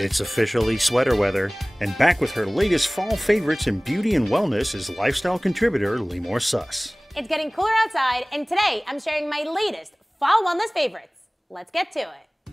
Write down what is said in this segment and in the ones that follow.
It's officially sweater weather, and back with her latest fall favorites in beauty and wellness is lifestyle contributor Limor Suss. It's getting cooler outside, and today I'm sharing my latest fall wellness favorites. Let's get to it.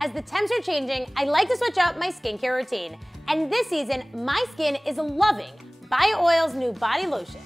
As the temps are changing, I like to switch up my skincare routine, and this season, my skin is loving BioOil's new body lotion.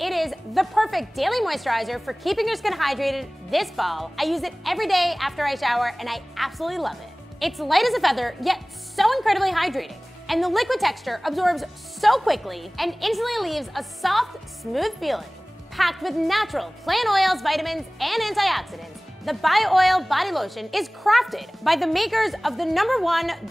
It is the perfect daily moisturizer for keeping your skin hydrated this fall. I use it every day after I shower, and I absolutely love it. It's light as a feather, yet so incredibly hydrating. And the liquid texture absorbs so quickly and instantly leaves a soft, smooth feeling. Packed with natural plant oils, vitamins, and antioxidants, the BioOil Body Lotion is crafted by the makers of the number one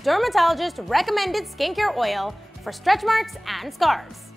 dermatologist recommended skincare oil for stretch marks and scars.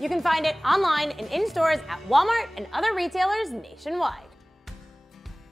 You can find it online and in stores at Walmart and other retailers nationwide.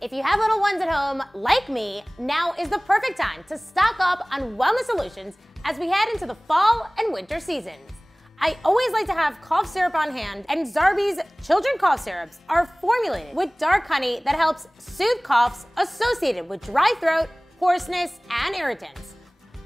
If you have little ones at home, like me, now is the perfect time to stock up on wellness solutions as we head into the fall and winter seasons. I always like to have cough syrup on hand, and Zarbee's children cough syrups are formulated with dark honey that helps soothe coughs associated with dry throat, hoarseness, and irritants.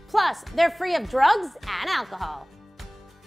Plus, they're free of drugs and alcohol.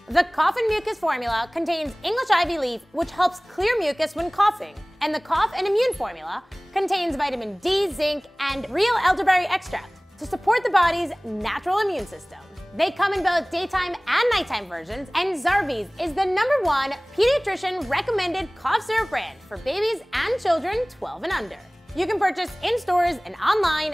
The Cough and Mucus formula contains English ivy leaf, which helps clear mucus when coughing, and the Cough and Immune formula contains vitamin D, zinc, and real elderberry extract to support the body's natural immune system. They come in both daytime and nighttime versions, and Zarbee's is the number one pediatrician recommended cough syrup brand for babies and children 12 and under. You can purchase in stores and online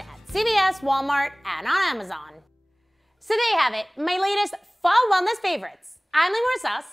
at CVS, Walmart, and on Amazon. So there you have it, my latest fall wellness favorites. I'm Limor Suss.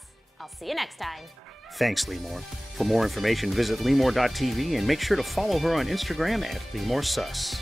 I'll see you next time. Thanks, Limor. For more information, visit limor.tv and make sure to follow her on Instagram at Limor Suss.